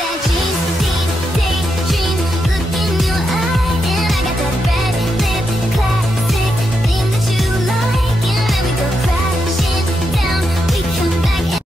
back.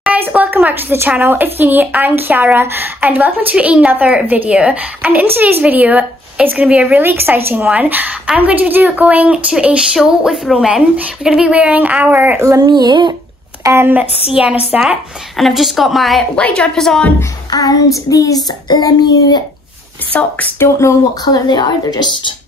Guys, welcome back to the channel. If you're new, I'm Kiara and welcome to another video. And in today's video is going to be a really exciting one. I'm going to be going to a show with Roman. We're going to be wearing our Lemieux um, Sienna set and I've just got my white jumpers on and these Lemieux socks. Don't know what colour they are. They're just,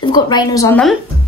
they've got rhinos on them.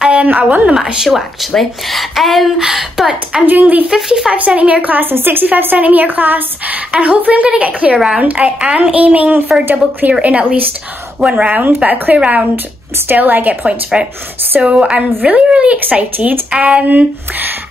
Um, I won them at a show actually. Um, but I'm doing the 55 centimetre class and 65 centimetre class and hopefully I'm going to get clear round. I am aiming for a double clear in at least one round, but a clear round still I get points for it. So I'm really, really excited. Um,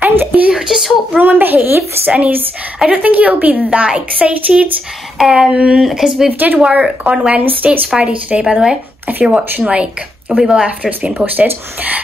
and you just hope Roman behaves and he's, I don't think he'll be that excited um, because we did work on Wednesday. It's Friday today, by the way, if you're watching like a wee while after it's been posted.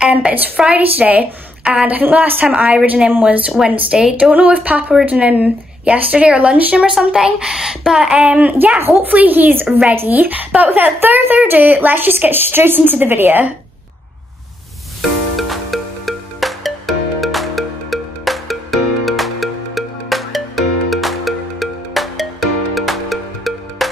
Um, but it's Friday today, and I think the last time I ridden him was Wednesday. Don't know if Papa ridden him yesterday or lunchtime or something. But um, yeah, hopefully he's ready. But without further ado, let's just get straight into the video.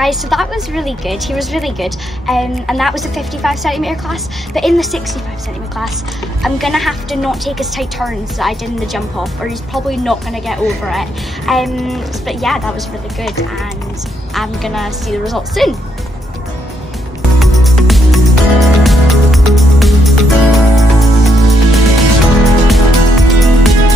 Guys, so that was really good. He was really good. Um, and that was a 55 centimetre class. But in the 65 centimetre class, I'm gonna have to not take as tight turns that I did in the jump off, or he's probably not gonna get over it. Um, but yeah, that was really good, and I'm gonna see the results soon.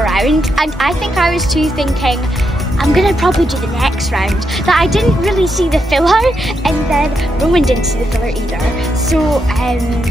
Quite get a clear round and I think I was too thinking I'm gonna probably do the next round that I didn't really see the filler and then Roman didn't see the filler either. So um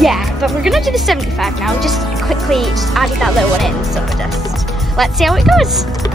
yeah, but we're gonna do the 75 now. Just quickly just added that little one in, so just let's see how it goes.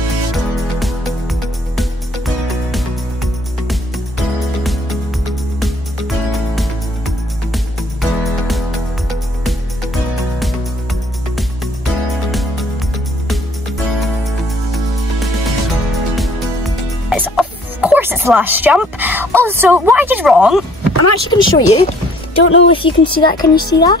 Last jump. Also, what I did wrong, I'm actually going to show you. Don't know if you can see that. Can you see that?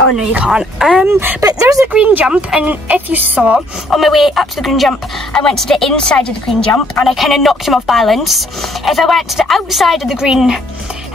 Oh no, you can't. Um, but there's a green jump, and if you saw on my way up to the green jump, I went to the inside of the green jump, and I kind of knocked him off balance. If I went to the outside of the green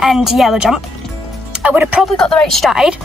and yellow jump, I would have probably got the right stride.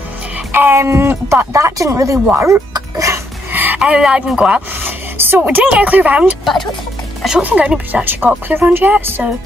Um, but that didn't really work. and I didn't go well. So we didn't get a clear round, but I don't think I don't think anybody's actually got clear round yet. So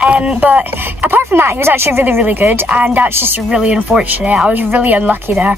Um, but apart from that, he was actually really, really good, and that's just really unfortunate. I was really unlucky there.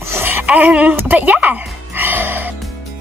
Um, but yeah.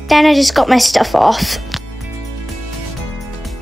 Then I just got my stuff off.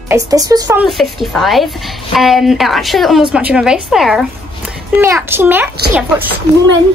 This was from the 55. Um, it actually almost matched my face there. Matchy matchy. I've got Roman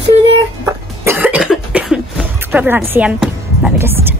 through there. Probably can't see him. Let me just.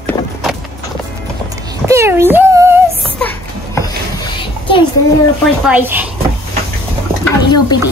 4.5. My little baby.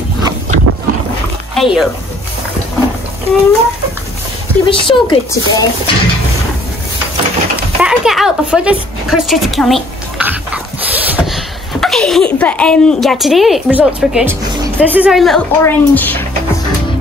Hey, Hello. He was so good today. Better get out before this curse tries to kill me. okay, but um, yeah, today results were good. This is our little orange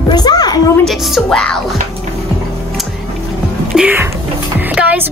Rosette, and Roman did so well.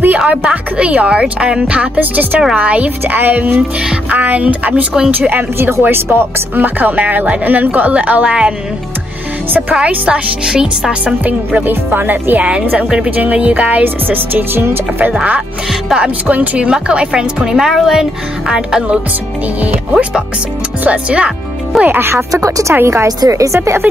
We are back at the yard. Um, Papa's just arrived, um, and I'm just going to empty the horse box, muck out Marilyn, and then I've got a little um, surprise slash treat slash something really fun at the end I'm going to be doing with you guys. So stay tuned for that. But I'm just going to muck out my friend's pony Marilyn and unload the horse box. So let's do that. Wait, I have forgot to tell you guys there is a bit of a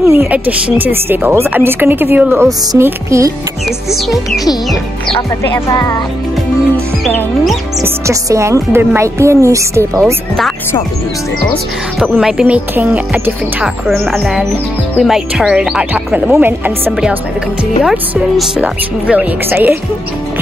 new addition to the stables. I'm just going to give you a little sneak peek. This is the sneak peek of a bit of a new thing. It's just saying there might be a new stables. That's not the new stables, but we might be making a different tack room and then we might turn our tack room at the moment and somebody else might be coming to the yard soon. So that's really exciting.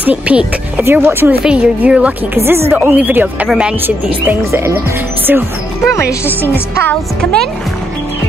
sneak peek. If you're watching this video, you're lucky because this is the only video I've ever mentioned these things in. So Roman has just seen his pals come in.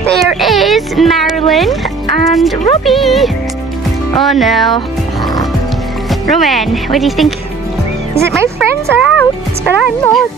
There is Marilyn and Robbie. Oh no. Roman, what do you think? Is it my friends are out, but I'm not.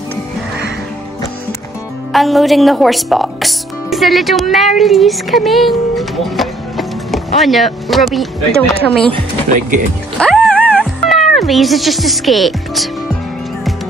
Unloading the horse box. The little Marily's coming. Oh no, Robbie, don't kill me. Right, get it. Ah! Marily's has just escaped.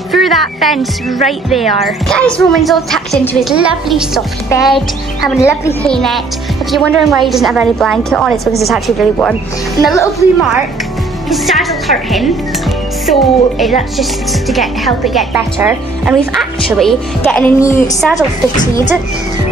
Through that fence right there. Guys, Roman's all tucked into his lovely soft bed, having a lovely hay net. If you're wondering why he doesn't have any blanket on, it's because it's actually really warm. And the little blue mark, his saddle hurt him. So that's just to get help it get better. And we've actually getting a new saddle fitted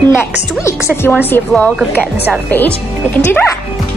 next week. So if you want to see a vlog of getting the saddle fitted, we can do that.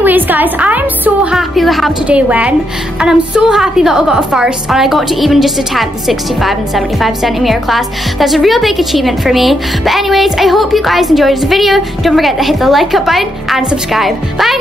Anyways, guys, I'm so happy with how today went, and I'm so happy that I got a first, and I got to even just attempt the 65 and 75 centimeter class. That's a real big achievement for me. But anyways, I hope you guys enjoyed this video. Don't forget to hit the like up button and subscribe. Bye,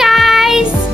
guys!